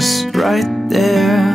was right there.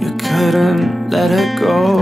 You couldn't let it go.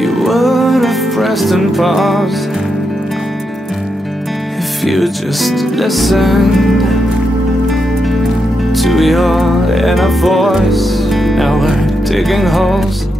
You would have pressed and paused if you just listened to your inner voice. Now we're digging holes.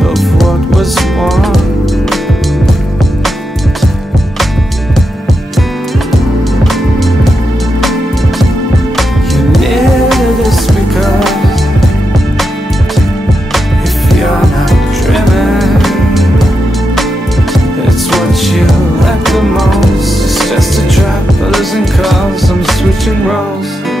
Trap, a losing cause. I'm switching roles.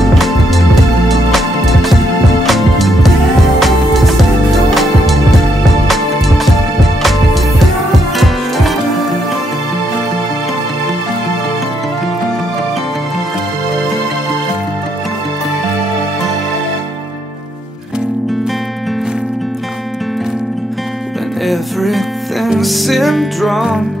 Everything seemed wrong,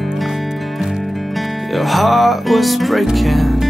your heart was breaking.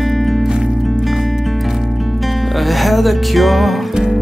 I had a cure.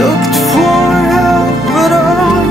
Looked for help, but oh,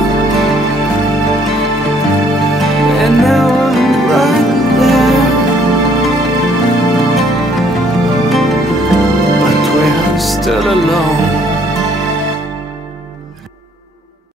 and now I'm right there. But we're still alone.